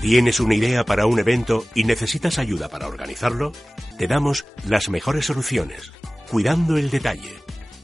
¿Tienes una idea para un evento y necesitas ayuda para organizarlo? Te damos las mejores soluciones, cuidando el detalle,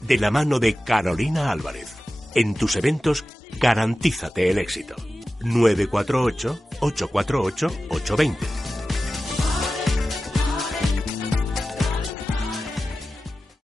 de la mano de Carolina Álvarez. En tus eventos, garantízate el éxito. 948-848-820.